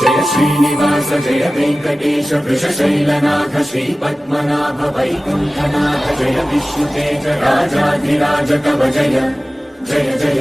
జయ శ్రీనివాస జయ వెంకటేశ వృషశైలనాథ శ్రీ పద్మనాభ వైకుంఠనాథ జయ విష్ణుతేజ రాజాధిరాజ కవ జయ జయ జయ.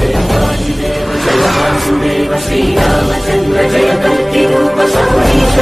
దేవాదిదేవ జయ వాసుదేవ శ్రీరామచంద్ర జయ కల్కి రూప సౌరీశ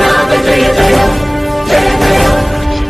నాథ జయ జయ జయ. జయ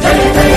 జయ జయ.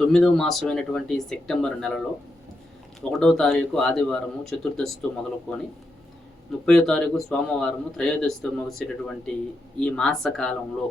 తొమ్మిదవ మాసమైనటువంటి సెప్టెంబర్ నెలలో ఒకటో తారీఖు ఆదివారము చతుర్దశితో మొదలుకొని ముప్పై తారీఖు సోమవారము త్రయోదశితో ముగిసేటటువంటి ఈ మాస కాలంలో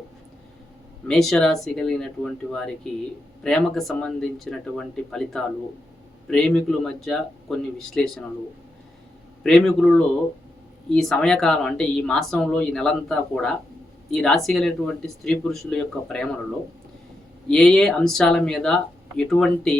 మేషరాశి కలిగినటువంటి వారికి ప్రేమకు సంబంధించినటువంటి ఫలితాలు ప్రేమికుల మధ్య కొన్ని విశ్లేషణలు. ప్రేమికులలో ఈ సమయకాలం అంటే ఈ మాసంలో ఈ నెలంతా కూడా ఈ రాశి కలిగినటువంటి స్త్రీ పురుషుల యొక్క ప్రేమలలో ఏ ఏ అంశాల మీద ఎటువంటి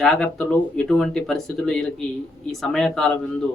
జాగ్రత్తలు ఎటువంటి పరిస్థితులు వీళ్ళకి ఈ సమయకాలం ఎందు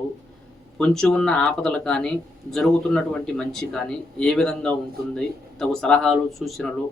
పొంచి ఉన్న ఆపదలు కానీ జరుగుతున్నటువంటి మంచి కానీ ఏ విధంగా ఉంటుంది? తగు సలహాలు సూచనలు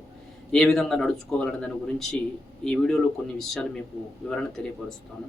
ఏ విధంగా నడుచుకోవాలనే దాని గురించి ఈ వీడియోలో కొన్ని విషయాలు మీకు వివరణ తెలియపరుస్తాను.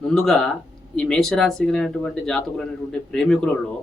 ముందుగా ఈ మేషరాశి కలిగినటువంటి జాతకులైనటువంటి ప్రేమికులలో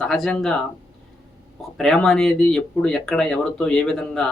సహజంగా ఒక ప్రేమ అనేది ఎప్పుడు ఎక్కడ ఎవరితో ఏ విధంగా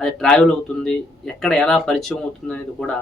అది ట్రావెల్ అవుతుంది ఎక్కడ ఎలా పరిచయం అవుతుంది అనేది కూడా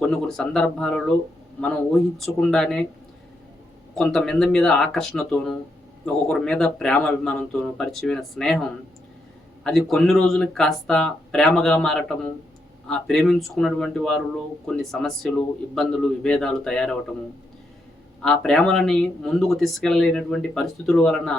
కొన్ని కొన్ని సందర్భాలలో మనం ఊహించకుండానే కొంతమంది మీద ఆకర్షణతోనూ ఒక్కొక్కరి మీద ప్రేమ అభిమానంతోనూ పరిచయమైన స్నేహం అది కొన్ని రోజులకు కాస్త ప్రేమగా మారటము ఆ ప్రేమించుకున్నటువంటి వారిలో కొన్ని సమస్యలు ఇబ్బందులు విభేదాలు తయారవటము ఆ ప్రేమలని ముందుకు తీసుకెళ్ళలేనటువంటి పరిస్థితుల వలన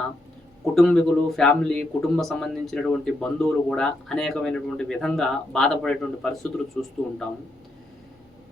కుటుంబీకులు ఫ్యామిలీ కుటుంబ సంబంధించినటువంటి బంధువులు కూడా అనేకమైనటువంటి విధంగా బాధపడేటువంటి పరిస్థితులు చూస్తూ ఉంటాము.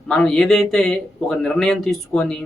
మనం ఏదైతే ఒక నిర్ణయం తీసుకొని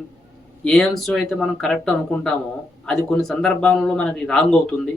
ఏ అంశం అయితే మనం కరెక్ట్ అనుకుంటామో అది కొన్ని సందర్భాలలో మనకి రాంగ్ అవుతుంది.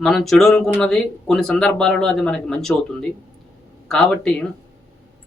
మనం చెడు అనుకున్నది కొన్ని సందర్భాలలో అది మనకి మంచి అవుతుంది. కాబట్టి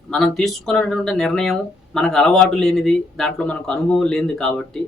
మనం తీసుకున్నటువంటి నిర్ణయం మనకు అలవాటు లేనిది దాంట్లో మనకు అనుభవం లేనిది కాబట్టి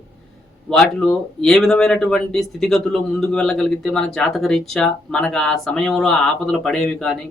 వాటిలో ఏ విధమైనటువంటి స్థితిగతులు ముందుకు వెళ్ళగలిగితే మన జాతక రీత్యా మనకు ఆ సమయంలో ఆ ఆపదలు పడేవి కానీ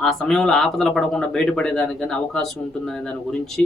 ఆ సమయంలో ఆపదలు పడకుండా బయటపడేదానికి కానీ అవకాశం ఉంటుందనే దాని గురించి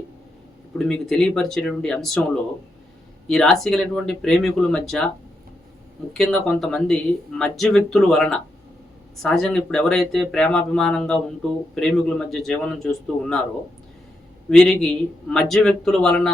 ఇప్పుడు మీకు తెలియపరిచేటటువంటి అంశంలో ఈ రాశి కలిగినటువంటి ప్రేమికుల మధ్య ముఖ్యంగా కొంతమంది మధ్య వ్యక్తుల వలన సహజంగా ఇప్పుడు ఎవరైతే ప్రేమాభిమానంగా ఉంటూ ప్రేమికుల మధ్య జీవనం చేస్తూ ఉన్నారో వీరికి మధ్య వ్యక్తుల వలన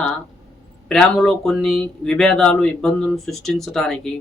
ప్రేమలో కొన్ని విభేదాలు ఇబ్బందులు సృష్టించడానికి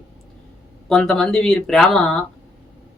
కొంతమంది వీరి ప్రేమ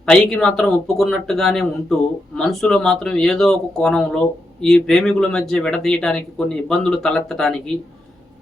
పైకి మాత్రం ఒప్పుకున్నట్టుగానే ఉంటూ మనసులో మాత్రం ఏదో ఒక కోణంలో ఈ ప్రేమికుల మధ్య విడదీయటానికి కొన్ని ఇబ్బందులు తలెత్తడానికి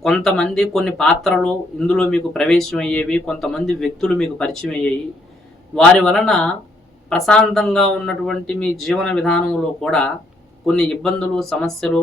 కొంతమంది కొన్ని పాత్రలు ఇందులో మీకు ప్రవేశమయ్యేవి కొంతమంది వ్యక్తులు మీకు పరిచయం అయ్యాయి వారి వలన ప్రశాంతంగా ఉన్నటువంటి మీ జీవన విధానంలో కూడా కొన్ని ఇబ్బందులు సమస్యలు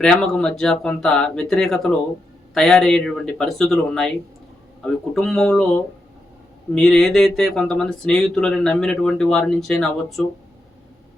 ప్రేమకు మధ్య కొంత వ్యతిరేకతలు తయారయ్యేటువంటి పరిస్థితులు ఉన్నాయి. అవి కుటుంబంలో మీరు ఏదైతే కొంతమంది స్నేహితులని నమ్మినటువంటి వారి నుంచైనా అవ్వచ్చు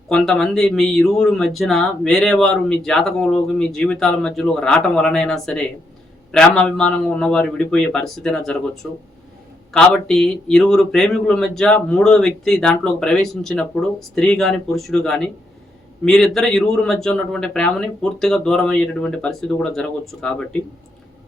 కొంతమంది మీ ఇరువురు మధ్యన వేరే వారు మీ జాతకంలోకి మీ జీవితాల మధ్యలో రావటం వలనైనా సరే ప్రేమాభిమానంగా ఉన్నవారు విడిపోయే పరిస్థితి అయినా జరగవచ్చు కాబట్టి ఇరువురు ప్రేమికుల మధ్య మూడో వ్యక్తి దాంట్లోకి ప్రవేశించినప్పుడు స్త్రీ కానీ పురుషుడు కానీ మీరిద్దరు ఇరువురు మధ్య ఉన్నటువంటి ప్రేమని పూర్తిగా దూరం అయ్యేటటువంటి పరిస్థితి కూడా జరగవచ్చు కాబట్టి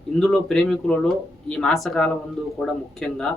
ఇందులో ప్రేమికులలో ఈ మాసకాలం ముందు కూడా ముఖ్యంగా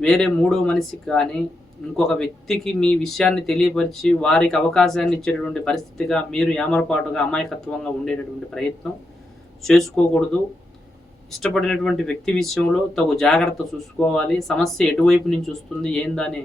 వేరే మూడో మనిషి కానీ ఇంకొక వ్యక్తికి మీ విషయాన్ని తెలియపరిచి వారికి అవకాశాన్ని ఇచ్చేటటువంటి పరిస్థితిగా మీరు ఏమరపాటుగా అమాయకత్వంగా ఉండేటటువంటి ప్రయత్నం చేసుకోకూడదు. ఇష్టపడినటువంటి వ్యక్తి విషయంలో తగు జాగ్రత్త చూసుకోవాలి. సమస్య ఎటువైపు నుంచి వస్తుంది ఏందని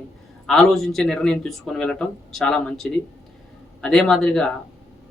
ఆలోచించే నిర్ణయం తీసుకొని వెళ్ళటం చాలా మంచిది. అదే మాదిరిగా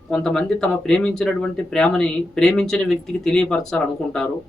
కొంతమంది తమ ప్రేమించినటువంటి ప్రేమని ప్రేమించిన వ్యక్తికి తెలియపరచాలనుకుంటారు.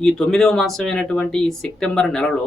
ఈ తొమ్మిదవ మాసమైనటువంటి ఈ సెప్టెంబర్ నెలలో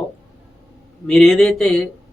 మీరు ఏదైతే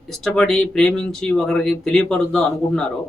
ఇష్టపడి ప్రేమించి ఒకరికి తెలియపరుద్దాం అనుకుంటున్నారో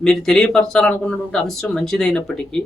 మీరు తెలియపరచాలనుకున్నటువంటి అంశం మంచిదైనప్పటికీ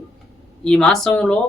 ఈ మాసంలో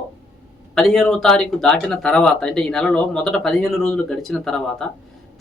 పదిహేనవ తారీఖు దాటిన తర్వాత అంటే ఈ నెలలో మొదట పదిహేను రోజులు గడిచిన తర్వాత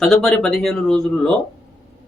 తదుపరి పదిహేను రోజుల్లో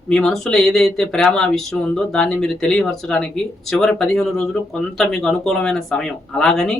మీ మనసులో ఏదైతే ప్రేమ విషయం ఉందో దాన్ని మీరు తెలియపరచడానికి చివరి పదిహేను రోజులు కొంత మీకు అనుకూలమైన సమయం. అలాగని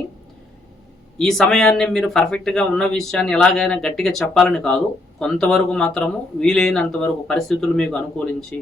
ఈ సమయాన్ని మీరు పర్ఫెక్ట్గా ఉన్న విషయాన్ని ఎలాగైనా గట్టిగా చెప్పాలని కాదు. కొంతవరకు మాత్రము వీలైనంత వరకు పరిస్థితులు మీకు అనుకూలించి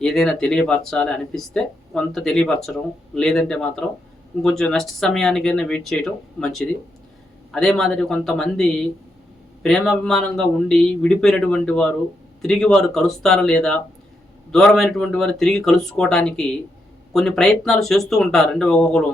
ఏదైనా తెలియపరచాలి అనిపిస్తే కొంత తెలియపరచడం లేదంటే మాత్రం ఇంకొంచెం నష్ట సమయానికైనా వెయిట్ చేయడం మంచిది. అదే మాదిరి కొంతమంది ప్రేమాభిమానంగా ఉండి విడిపోయినటువంటి వారు తిరిగి వారు కలుస్తారా లేదా దూరమైనటువంటి వారు తిరిగి కలుసుకోవటానికి కొన్ని ప్రయత్నాలు చేస్తూ ఉంటారు అంటే ఒక్కొక్కరు.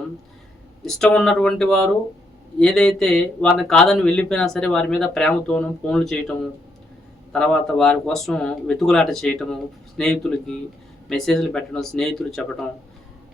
ఇష్టం ఉన్నటువంటి వారు ఏదైతే వారిని కాదని వెళ్ళిపోయినా సరే వారి మీద ప్రేమతోనూ ఫోన్లు చేయటము తర్వాత వారి కోసం వెతుకులాట చేయటము స్నేహితులకి మెసేజ్లు పెట్టడం స్నేహితులు చెప్పడం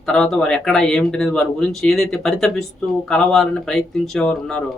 తర్వాత వారు ఎక్కడ ఏమిటనేది వారి గురించి ఏదైతే పరితపిస్తూ కలవాలని ప్రయత్నించేవారు ఉన్నారో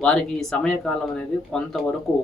వారికి ఈ సమయకాలం అనేది కొంతవరకు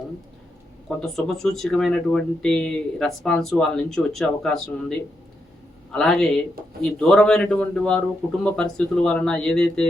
కొంత శుభసూచకమైనటువంటి రెస్పాన్స్ వాళ్ళ నుంచి వచ్చే అవకాశం ఉంది. అలాగే ఈ దూరమైనటువంటి వారు కుటుంబ పరిస్థితుల వలన ఏదైతే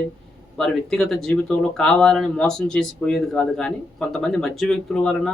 వారి వ్యక్తిగత జీవితంలో కావాలని మోసం చేసిపోయేది కాదు కానీ కొంతమంది మధ్య వ్యక్తుల వలన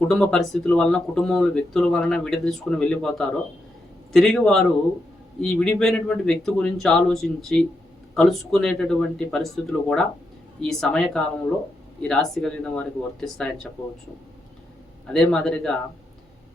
కుటుంబ పరిస్థితుల వలన కుటుంబంలో వ్యక్తుల వలన విడదీసుకుని వెళ్ళిపోతారో తిరిగి వారు ఈ విడిపోయినటువంటి వ్యక్తి గురించి ఆలోచించి కలుసుకునేటటువంటి పరిస్థితులు కూడా ఈ సమయకాలంలో ఈ రాశి కలిగిన వారికి వర్తిస్తాయని చెప్పవచ్చు. అదే మాదిరిగా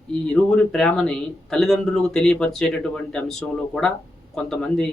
ఈ ఇరువురి ప్రేమని తల్లిదండ్రులకు తెలియపరిచేటటువంటి అంశంలో కూడా కొంతమంది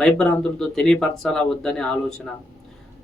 భయభ్రాంతులతో తెలియపరచాలా వద్దనే ఆలోచన.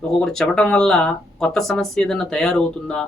ఒక్కొక్కరు చెప్పటం వల్ల కొత్త సమస్య ఏదైనా తయారవుతుందా?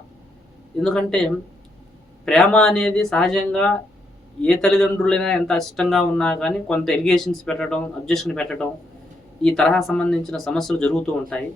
ఎందుకంటే ప్రేమ అనేది సహజంగా ఏ తల్లిదండ్రులైనా ఎంత ఇష్టంగా ఉన్నా కానీ కొంత ఎలిగేషన్స్ పెట్టడం అబ్జెక్షన్ పెట్టడం ఈ తరహా సంబంధించిన సమస్యలు జరుగుతూ ఉంటాయి.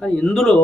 కానీ ఇందులో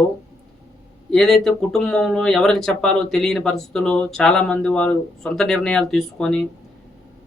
ఏదైతే కుటుంబంలో ఎవరికి చెప్పాలో తెలియని పరిస్థితుల్లో చాలామంది వారు సొంత నిర్ణయాలు తీసుకొని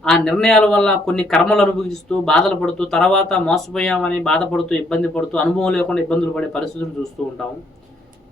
ఆ నిర్ణయాల వల్ల కొన్ని కర్మలు అనుభవిస్తూ బాధలు పడుతూ తర్వాత మోసపోయామని బాధపడుతూ ఇబ్బంది పడుతూ అనుభవం లేకుండా ఇబ్బందులు పడే పరిస్థితులు చూస్తూ ఉంటాం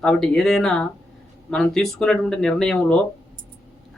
కాబట్టి ఏదైనా మనం తీసుకున్నటువంటి నిర్ణయంలో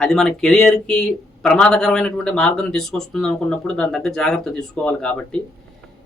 అది మన కెరియర్కి ప్రమాదకరమైనటువంటి మార్గం తీసుకొస్తుంది అనుకున్నప్పుడు దాని దగ్గర జాగ్రత్త తీసుకోవాలి కాబట్టి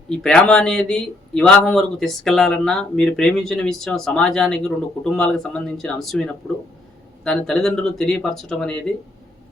ఈ ప్రేమ అనేది వివాహం వరకు తీసుకెళ్ళాలన్నా మీరు ప్రేమించిన విషయం సమాజానికి రెండు కుటుంబాలకు సంబంధించిన అంశమైనప్పుడు దాని తల్లిదండ్రులు తెలియపరచడం అనేది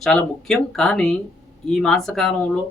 చాలా ముఖ్యం. కానీ ఈ మాసకాలంలో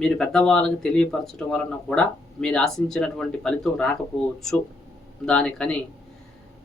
మీరు పెద్దవాళ్ళకి తెలియపరచడం వలన కూడా మీరు ఆశించినటువంటి ఫలితం రాకపోవచ్చు. దానికని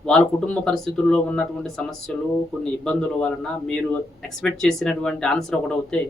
వాళ్ళ కుటుంబ పరిస్థితుల్లో ఉన్నటువంటి సమస్యలు కొన్ని ఇబ్బందుల వలన మీరు ఎక్స్పెక్ట్ చేసినటువంటి ఆన్సర్ ఒకటవుతే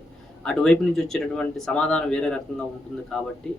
అటువైపు నుంచి వచ్చేటటువంటి సమాధానం వేరే రకంగా ఉంటుంది కాబట్టి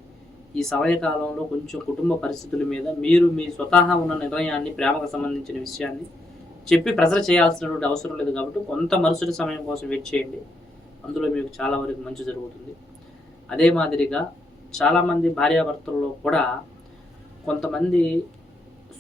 ఈ సమయకాలంలో కొంచెం కుటుంబ పరిస్థితుల మీద మీరు మీ స్వతహా ఉన్న నిర్ణయాన్ని ప్రేమకు సంబంధించిన విషయాన్ని చెప్పి ప్రెజర్ చేయాల్సినటువంటి అవసరం లేదు కాబట్టి కొంత మరుసటి సమయం కోసం వెయిట్ చేయండి. అందులో మీకు చాలా వరకు మంచి జరుగుతుంది. అదే మాదిరిగా చాలామంది భార్యాభర్తల్లో కూడా కొంతమంది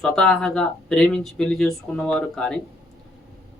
స్వతహాగా ప్రేమించి పెళ్ళి చేసుకున్నవారు కానీ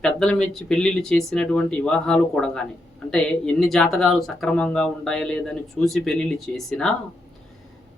పెద్దల మెచ్చి పెళ్ళిళ్ళు చేసినటువంటి వివాహాలు కూడా కానీ అంటే ఎన్ని జాతకాలు సక్రమంగా ఉంటాయా లేదని చూసి పెళ్ళిళ్ళు చేసినా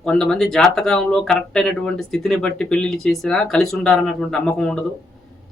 కొంతమంది జాతకంలో కరెక్ట్ అయినటువంటి స్థితిని బట్టి పెళ్ళిళ్ళు చేసినా కలిసి ఉంటారన్నటువంటి నమ్మకం ఉండదు.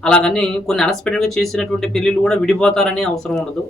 అలాగని కొన్ని అన్ఎక్స్పెక్టెడ్గా చేసినటువంటి పెళ్ళిళ్ళు కూడా విడిపోతారని అవసరం ఉండదు.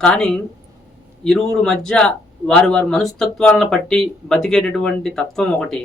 కానీ ఇరువురు మధ్య వారి వారి మనస్తత్వాలను పట్టి బతికేటటువంటి తత్వం ఒకటి.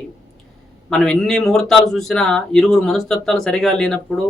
మనం ఎన్ని ముహూర్తాలు చూసినా ఇరువురు మనస్తత్వాలు సరిగా లేనప్పుడు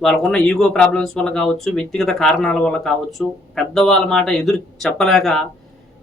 వాళ్ళకున్న ఈగో ప్రాబ్లమ్స్ వల్ల కావచ్చు వ్యక్తిగత కారణాల వల్ల కావచ్చు పెద్దవాళ్ళ మాట ఎదురు చెప్పలేక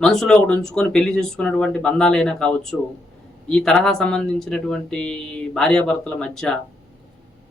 మనసులో ఒకటి ఉంచుకొని పెళ్ళి చేసుకున్నటువంటి బంధాలైనా కావచ్చు ఈ తరహా సంబంధించినటువంటి భార్యాభర్తల మధ్య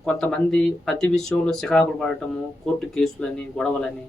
కొంతమంది ప్రతి విషయంలో చికాకులు పడటము కోర్టు కేసులని గొడవలని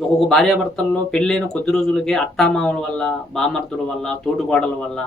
ఒక్కొక్క భార్యాభర్తల్లో పెళ్ళైన కొద్ది రోజులకే అత్తామామల వల్ల బామర్తుల వల్ల తోటిగోడల వల్ల.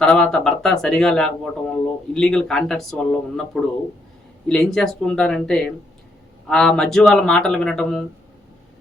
తర్వాత భర్త సరిగా లేకపోవటం వల్ల ఇల్లీగల్ కాంటాక్ట్స్ వల్ల ఉన్నప్పుడు వీళ్ళు ఏం చేస్తుంటారంటే ఆ మధ్య వాళ్ళ మాటలు వినటము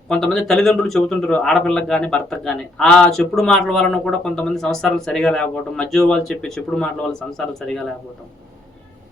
కొంతమంది తల్లిదండ్రులు చెబుతుంటారు ఆడపిల్లకి కానీ భర్తకు కానీ ఆ చెప్పుడు మాటల వలన కూడా కొంతమంది సంసారాలు సరిగా లేకపోవడం మధ్య వాళ్ళు చెప్పే చెప్పుడు మాటల వల్ల సంసారాలు సరిగా లేకపోవడం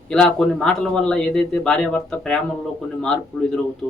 ఇలా కొన్ని మాటల వల్ల ఏదైతే భార్యాభర్త ప్రేమల్లో కొన్ని మార్పులు ఎదురవుతూ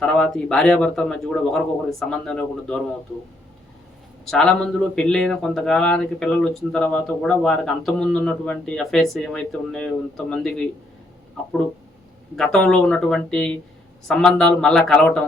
తర్వాత ఈ భార్యాభర్తల మధ్య కూడా ఒకరికొకరికి సంబంధం లేకుండా దూరం అవుతూ చాలా మందిలో పెళ్ళైన కొంతకాలానికి పిల్లలు వచ్చిన తర్వాత కూడా వారికి అంతకుముందు ఉన్నటువంటి అఫైర్స్ ఏమైతే ఉన్నాయో కొంతమందికి అప్పుడు గతంలో ఉన్నటువంటి సంబంధాలు మళ్ళా కలవటం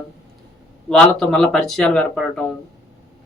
వాళ్ళతో మళ్ళీ పరిచయాలు ఏర్పడటం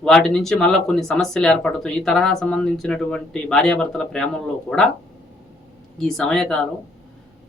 వాటి నుంచి మళ్ళీ కొన్ని సమస్యలు ఏర్పడటం ఈ తరహా సంబంధించినటువంటి భార్యాభర్తల ప్రేమల్లో కూడా ఈ సమయకాలం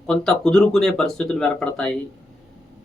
కొంత కుదురుకునే పరిస్థితులు ఏర్పడతాయి.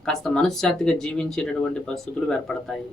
కాస్త మనశ్శాంతిగా జీవించేటటువంటి పరిస్థితులు ఏర్పడతాయి.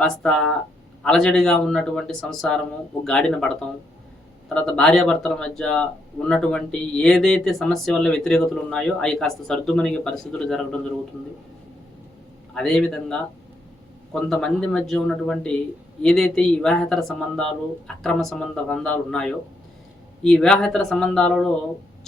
కాస్త అలజడిగా ఉన్నటువంటి సంసారము ఒక గాడిన పడతాం. తర్వాత భార్యాభర్తల మధ్య ఉన్నటువంటి ఏదైతే సమస్య వల్ల వ్యతిరేకతలు ఉన్నాయో అవి కాస్త సర్దుమనిగే పరిస్థితులు జరగడం జరుగుతుంది. అదేవిధంగా కొంతమంది మధ్య ఉన్నటువంటి ఏదైతే ఈ వివాహేతర సంబంధాలు అక్రమ సంబంధ బంధాలు ఉన్నాయో ఈ వివాహేతర సంబంధాలలో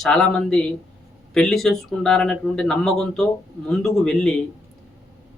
చాలామంది పెళ్ళి చేసుకుంటారనేటువంటి నమ్మకంతో ముందుకు వెళ్ళి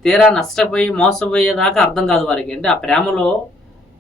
తీరా నష్టపోయి మోసపోయేదాకా అర్థం కాదు వారికి. అంటే ఆ ప్రేమలో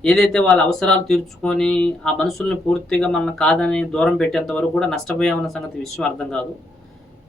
ఏదైతే వాళ్ళ అవసరాలు తీర్చుకొని ఆ మనుషుల్ని పూర్తిగా మనం కాదని దూరం పెట్టేంత వరకు కూడా నష్టపోయామన్న సంగతి విషయం అర్థం కాదు.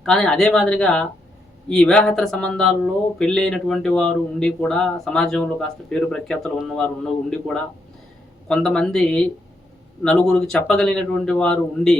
కానీ అదే మాదిరిగా ఈ వివాహేతర సంబంధాల్లో పెళ్ళి అయినటువంటి వారు ఉండి కూడా సమాజంలో కాస్త పేరు ప్రఖ్యాతలు ఉన్నవారు ఉన్న ఉండి కూడా కొంతమంది నలుగురికి చెప్పగలిగినటువంటి వారు ఉండి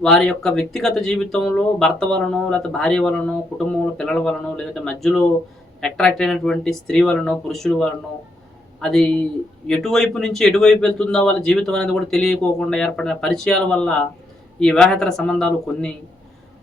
వారి యొక్క వ్యక్తిగత జీవితంలో భర్త వలనో లేకపోతే భార్య వలనో కుటుంబంలో పిల్లల వలనో లేదంటే మధ్యలో అట్రాక్ట్ అయినటువంటి స్త్రీ వలనో పురుషుల వలనో అది ఎటువైపు నుంచి ఎటువైపు వెళ్తుందో వాళ్ళ జీవితం అనేది కూడా తెలియకోకుండా ఏర్పడిన పరిచయాల వల్ల ఈ వివాహేతర సంబంధాలు కొన్ని.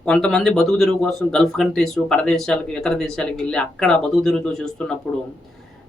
కొంతమంది బతుకు తెరువు కోసం గల్ఫ్ కంట్రీస్ పరదేశాలకు ఇతర దేశాలకు వెళ్ళి అక్కడ బతుకు తెరువుతో చూస్తున్నప్పుడు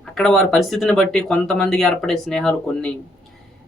అక్కడ వారి పరిస్థితిని బట్టి కొంతమందికి ఏర్పడే స్నేహాలు కొన్ని.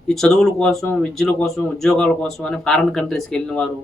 ఈ చదువుల కోసం విద్యల కోసం ఉద్యోగాల కోసం అని ఫారెన్ కంట్రీస్కి వెళ్ళిన వారు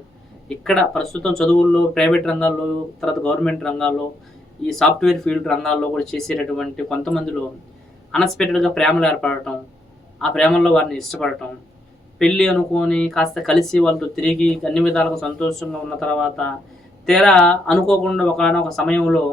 ఇక్కడ ప్రస్తుతం చదువుల్లో ప్రైవేట్ రంగాల్లో తర్వాత గవర్నమెంట్ రంగాల్లో ఈ సాఫ్ట్వేర్ ఫీల్డ్ రంగాల్లో కూడా చేసేటటువంటి కొంతమందిలో అన్ఎక్స్పెక్టెడ్గా ప్రేమలు ఏర్పడటం ఆ ప్రేమల్లో వారిని ఇష్టపడటం పెళ్ళి అనుకొని కాస్త కలిసి వాళ్ళతో తిరిగి అన్ని విధాలుగా సంతోషంగా ఉన్న తర్వాత తీరా అనుకోకుండా ఒకనొక సమయంలో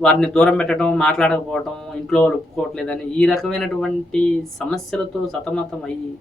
వారిని దూరం పెట్టడం మాట్లాడకపోవడం ఇంట్లో వాళ్ళు ఒప్పుకోవట్లేదని ఈ రకమైనటువంటి సమస్యలతో సతమతం అయ్యి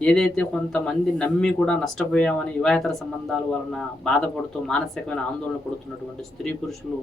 ఏదైతే కొంతమంది నమ్మి కూడా నష్టపోయామని వివాహేతర సంబంధాల వలన బాధపడుతూ మానసికమైన ఆందోళన పడుతున్నటువంటి స్త్రీ పురుషులు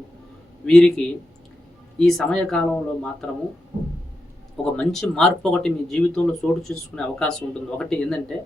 వీరికి ఈ సమయకాలంలో మాత్రము ఒక మంచి మార్పు ఒకటి మీ జీవితంలో చోటు చేసుకునే అవకాశం ఉంటుంది. ఒకటి ఏంటంటే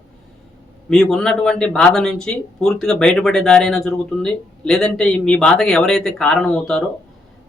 మీకున్నటువంటి బాధ నుంచి పూర్తిగా బయటపడే దారైనా జరుగుతుంది. లేదంటే మీ బాధకి ఎవరైతే కారణం అవుతారో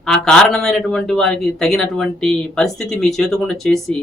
ఆ కారణమైనటువంటి వారికి తగినటువంటి పరిస్థితి మీ చేతుకుండా చేసి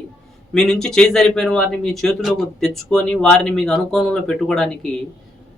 మీ నుంచి చేయి సరిపోయిన వారిని మీ చేతిలోకి తెచ్చుకొని వారిని మీకు అనుకోణంలో పెట్టుకోవడానికి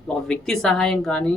ఒక వ్యక్తి సహాయం కానీ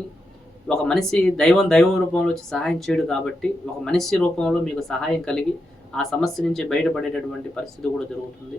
ఒక మనిషి దైవం దైవం రూపంలో వచ్చి సహాయం చేయడు కాబట్టి ఒక మనిషి రూపంలో మీకు సహాయం కలిగి ఆ సమస్య నుంచి బయటపడేటటువంటి పరిస్థితి కూడా జరుగుతుంది.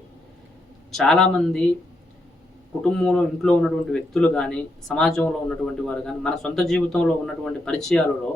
చాలామంది కుటుంబంలో ఇంట్లో ఉన్నటువంటి వ్యక్తులు కానీ సమాజంలో ఉన్నటువంటి వారు కానీ మన సొంత జీవితంలో ఉన్నటువంటి పరిచయాలలో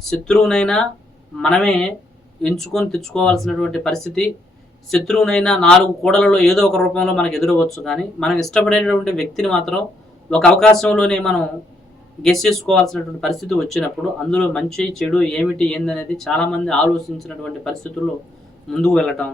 శత్రువునైనా మనమే ఎంచుకొని తెచ్చుకోవాల్సినటువంటి పరిస్థితి. శత్రువునైనా నాలుగు కూడలలో ఏదో ఒక రూపంలో మనకు ఎదురవచ్చు కానీ మనం ఇష్టపడేటటువంటి వ్యక్తిని మాత్రం ఒక అవకాశంలోనే మనం గెస్ చేసుకోవాల్సినటువంటి పరిస్థితి వచ్చినప్పుడు అందులో మంచి చెడు ఏమిటి ఏందనేది చాలామంది ఆలోచించినటువంటి పరిస్థితుల్లో ముందుకు వెళ్ళటం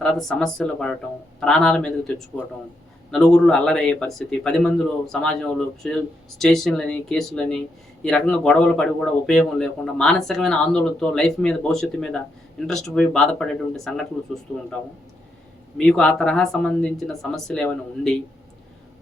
తర్వాత సమస్యలు పడటం ప్రాణాల మీదకు తెచ్చుకోవటం నలుగురిలో అల్లరయ్యే పరిస్థితి. పది మందిలో సమాజంలో స్టేషన్లని కేసులని ఈ రకంగా గొడవలు పడి కూడా ఉపయోగం లేకుండా మానసికమైన ఆందోళనతో లైఫ్ మీద భవిష్యత్తు మీద ఇంట్రెస్ట్ పోయి బాధపడేటువంటి సంఘటనలు చూస్తూ ఉంటాము. మీకు ఆ తరహా సంబంధించిన సమస్యలు ఏమైనా ఉండి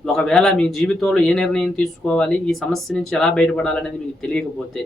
ఒకవేళ మీ జీవితంలో ఏ నిర్ణయం తీసుకోవాలి ఈ సమస్య నుంచి ఎలా బయటపడాలనేది మీకు తెలియకపోతే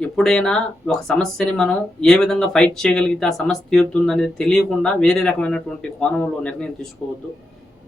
ఎప్పుడైనా ఒక సమస్యని మనం ఏ విధంగా ఫైట్ చేయగలిగితే ఆ సమస్య తీరుతుందనేది తెలియకుండా వేరే రకమైనటువంటి కోణంలో నిర్ణయం తీసుకోవద్దు.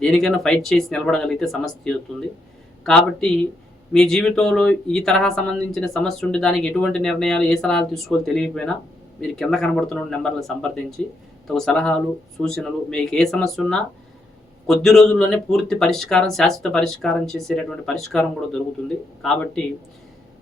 దేనికైనా ఫైట్ చేసి నిలబడగలిగితే సమస్య తీరుతుంది. కాబట్టి మీ జీవితంలో ఈ తరహా సంబంధించిన సమస్య ఉంటే దానికి ఎటువంటి నిర్ణయాలు ఏ సలహాలు తీసుకోవాలో తెలియకపోయినా మీరు కింద కనబడుతున్న నెంబర్లను సంప్రదించి తగు సలహాలు సూచనలు మీకు ఏ సమస్య ఉన్నా కొద్ది రోజుల్లోనే పూర్తి పరిష్కారం శాశ్వత పరిష్కారం చేసేటటువంటి పరిష్కారం కూడా దొరుకుతుంది. కాబట్టి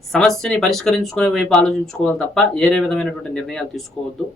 సమస్యని పరిష్కరించుకునే వైపు ఆలోచించుకోవాలి తప్ప ఏరే విధమైనటువంటి నిర్ణయాలు తీసుకోవద్దు.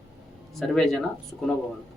సర్వేజన సుఖనోభవం